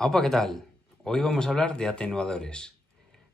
Opa, ¿qué tal? Hoy vamos a hablar de atenuadores.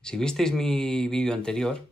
Si visteis mi vídeo anterior,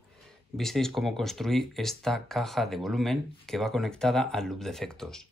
visteis cómo construí esta caja de volumen que va conectada al loop de efectos.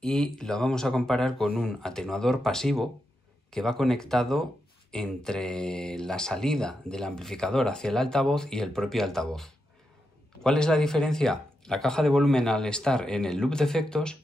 Y lo vamos a comparar con un atenuador pasivo que va conectado entre la salida del amplificador hacia el altavoz y el propio altavoz. ¿Cuál es la diferencia? La caja de volumen al estar en el loop de efectos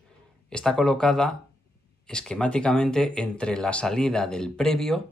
está colocada esquemáticamente entre la salida del previo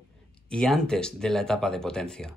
y antes de la etapa de potencia.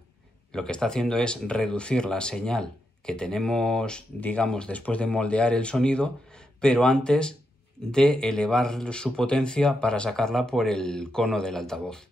Lo que está haciendo es reducir la señal que tenemos, digamos, después de moldear el sonido, pero antes de elevar su potencia para sacarla por el cono del altavoz.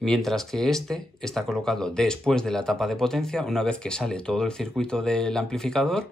Mientras que este está colocado después de la etapa de potencia, una vez que sale todo el circuito del amplificador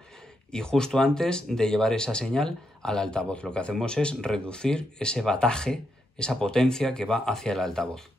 y justo antes de llevar esa señal al altavoz. Lo que hacemos es reducir ese bataje, esa potencia que va hacia el altavoz.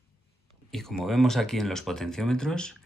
Y como vemos aquí en los potenciómetros,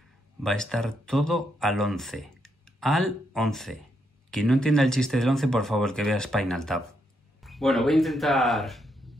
va a estar todo al 11. Al 11. Quien no entienda el chiste del 11, por favor que vea Spinal Tap. Bueno, voy a intentar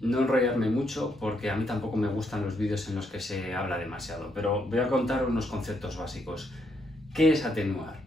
no enrollarme mucho porque a mí tampoco me gustan los vídeos en los que se habla demasiado, pero voy a contar unos conceptos básicos. ¿Qué es atenuar?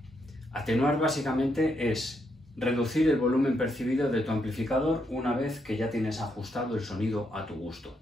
Atenuar básicamente es reducir el volumen percibido de tu amplificador una vez que ya tienes ajustado el sonido a tu gusto.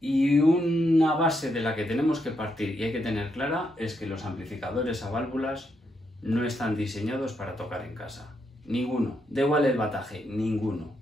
Y una base de la que tenemos que partir y hay que tener clara es que los amplificadores a válvulas no están diseñados para tocar en casa. Ninguno. Da igual el bataje, ninguno.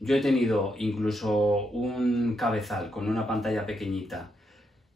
Yo he tenido incluso un cabezal con una pantalla pequeñita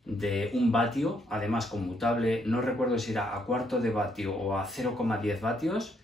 de un vatio, además conmutable, no recuerdo si era a cuarto de vatio o a 0,10 vatios,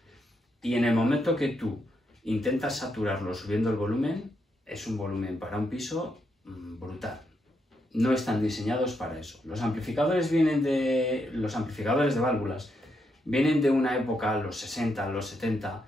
y en el momento que tú intentas saturarlo subiendo el volumen, es un volumen para un piso mm, brutal. No están diseñados para eso. Los amplificadores vienen de los amplificadores de válvulas vienen de una época, los 60, los 70,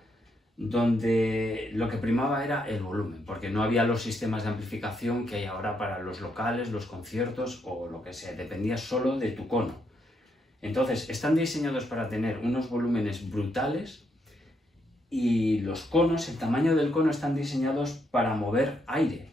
donde lo que primaba era el volumen, porque no había los sistemas de amplificación que hay ahora para los locales, los conciertos o lo que sea, dependía solo de tu cono. Entonces, están diseñados para tener unos volúmenes brutales y los conos, el tamaño del cono están diseñados para mover aire.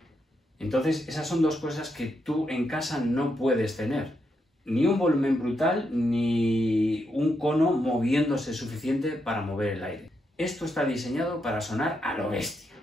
Entonces, esas son dos cosas que tú en casa no puedes tener. Ni un volumen brutal, ni un cono moviéndose suficiente para mover el aire. Esto está diseñado para sonar a lo bestia.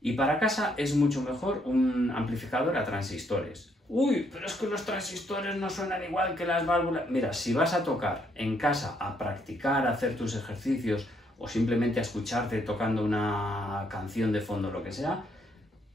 Y para casa es mucho mejor un amplificador a transistores. Uy, pero es que los transistores no suenan igual que las válvulas. Mira, si vas a tocar en casa a practicar, a hacer tus ejercicios, o simplemente a escucharte tocando una canción de fondo, lo que sea,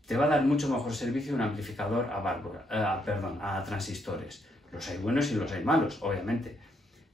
te va a dar mucho mejor servicio un amplificador a, válvula, eh, perdón, a transistores. Los hay buenos y los hay malos, obviamente.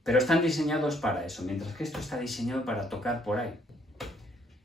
Pero están diseñados para eso, mientras que esto está diseñado para tocar por ahí.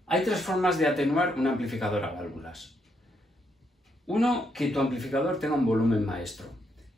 Hay tres formas de atenuar un amplificador a válvulas. Uno, que tu amplificador tenga un volumen maestro.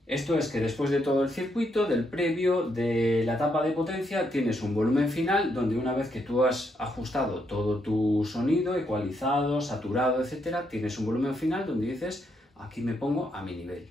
Esto es que después de todo el circuito, del previo, de la etapa de potencia, tienes un volumen final donde una vez que tú has ajustado todo tu sonido, ecualizado, saturado, etc., tienes un volumen final donde dices, aquí me pongo a mi nivel.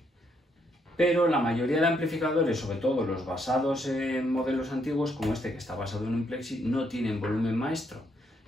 Pero la mayoría de amplificadores, sobre todo los basados en modelos antiguos como este que está basado en un plexi, no tienen volumen maestro.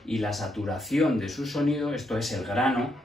Y la saturación de su sonido, esto es el grano,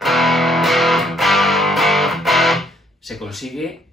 se consigue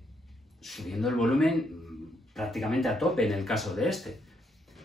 subiendo el volumen mm, prácticamente a tope en el caso de este.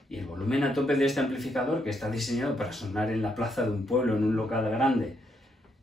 Y el volumen a tope de este amplificador, que está diseñado para sonar en la plaza de un pueblo, en un local grande,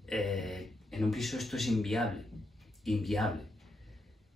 eh, en un piso esto es inviable, inviable.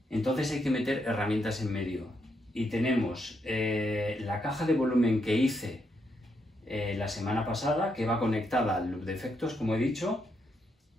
Entonces hay que meter herramientas en medio. Y tenemos eh, la caja de volumen que hice eh, la semana pasada, que va conectada al loop de efectos, como he dicho,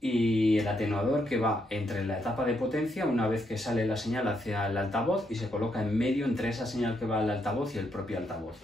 y el atenuador que va entre la etapa de potencia una vez que sale la señal hacia el altavoz y se coloca en medio entre esa señal que va al altavoz y el propio altavoz.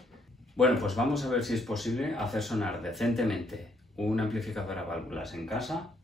Bueno, pues vamos a ver si es posible hacer sonar decentemente un amplificador a válvulas en casa,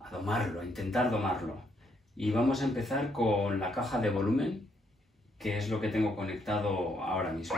a domarlo, a intentar domarlo. Y vamos a empezar con la caja de volumen, que es lo que tengo conectado ahora mismo.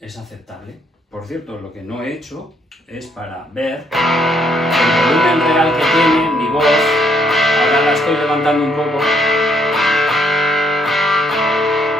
Es aceptable. Por cierto, lo que no he hecho es para ver el volumen real que tiene mi voz. Ahora la estoy levantando un poco.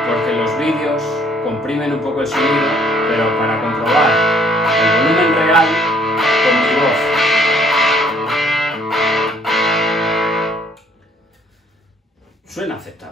Porque los vídeos comprimen un poco el sonido, pero para comprobar el volumen real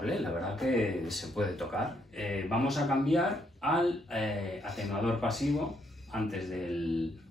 La verdad que se puede tocar. Eh, vamos a cambiar al eh, atenuador pasivo antes del,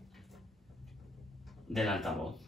del altavoz.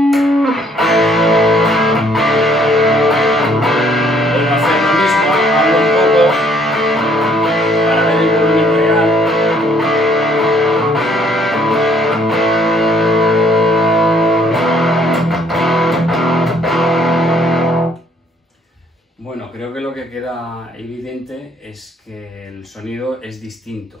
Sonido es distinto.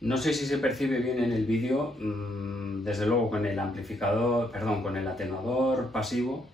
No sé si se percibe bien en el vídeo, mm, desde luego con el amplificador, perdón, con el atenuador pasivo,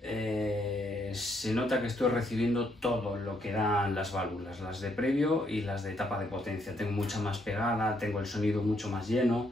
eh, se nota que estoy recibiendo todo lo que dan las válvulas, las de previo y las de etapa de potencia. Tengo mucha más pegada, tengo el sonido mucho más lleno,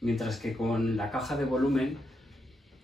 mientras que con la caja de volumen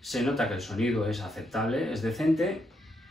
se nota que el sonido es aceptable, es decente,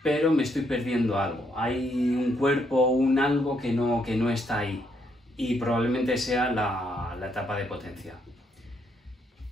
pero me estoy perdiendo algo. Hay un cuerpo, un algo que no, que no está ahí y probablemente sea la, la etapa de potencia.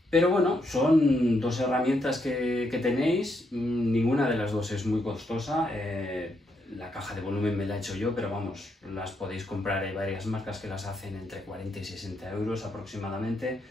Pero bueno, son dos herramientas que, que tenéis, mm, ninguna de las dos es muy costosa. eh, la caja de volumen me la he hecho yo, pero vamos, las podéis comprar, hay varias marcas que las hacen entre 40 y 60 euros aproximadamente.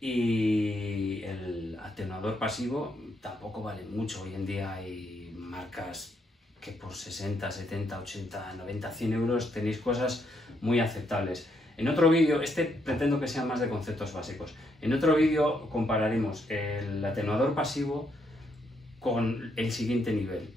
Y el atenuador pasivo tampoco vale mucho, hoy en día marcas que por 60, 70, 80, 90, 100 euros tenéis cosas muy aceptables. En otro vídeo, este pretendo que sea más de conceptos básicos. En otro vídeo compararemos el atenuador pasivo con el siguiente nivel,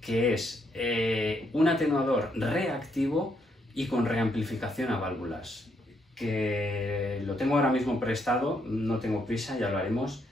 que es eh, un atenuador reactivo y con reamplificación a válvulas, que lo tengo ahora mismo prestado, no tengo prisa, ya lo haremos,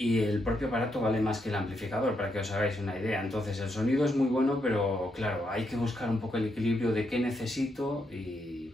y el propio aparato vale más que el amplificador, para que os hagáis una idea. Entonces el sonido es muy bueno, pero claro, hay que buscar un poco el equilibrio de qué necesito y,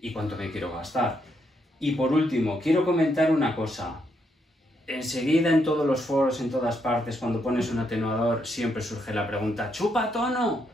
y cuánto me quiero gastar. Y por último, quiero comentar una cosa. Enseguida en todos los foros, en todas partes, cuando pones un atenuador, siempre surge la pregunta, ¿chupa tono?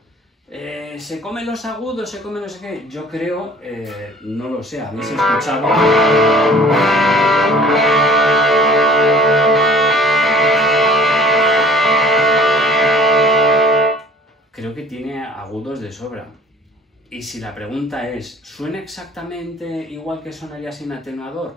Eh, ¿Se come los agudos? ¿Se come no sé qué? Yo creo, eh, no lo sé, habéis escuchado... Creo que tiene agudos de sobra. Y si la pregunta es, ¿suena exactamente igual que sonaría sin atenuador?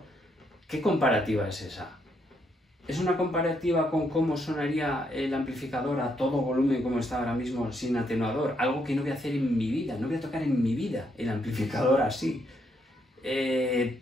¿Qué comparativa es esa? ¿Es una comparativa con cómo sonaría el amplificador a todo volumen como está ahora mismo sin atenuador? Algo que no voy a hacer en mi vida, no voy a tocar en mi vida el amplificador así. Eh,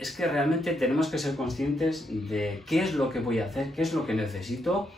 es que realmente tenemos que ser conscientes de qué es lo que voy a hacer, qué es lo que necesito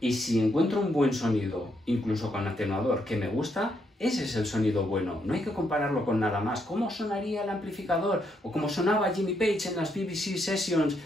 y si encuentro un buen sonido, incluso con atenuador, que me gusta, ese es el sonido bueno. No hay que compararlo con nada más. ¿Cómo sonaría el amplificador? O cómo sonaba Jimmy Page en las BBC Sessions.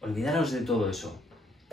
Olvidaros de todo eso.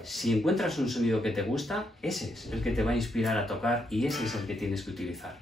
Si encuentras un sonido que te gusta, ese es el que te va a inspirar a tocar y ese es el que tienes que utilizar.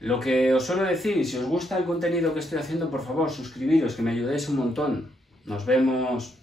Lo que os suelo decir, si os gusta el contenido que estoy haciendo, por favor, suscribiros, que me ayudéis un montón. Nos vemos.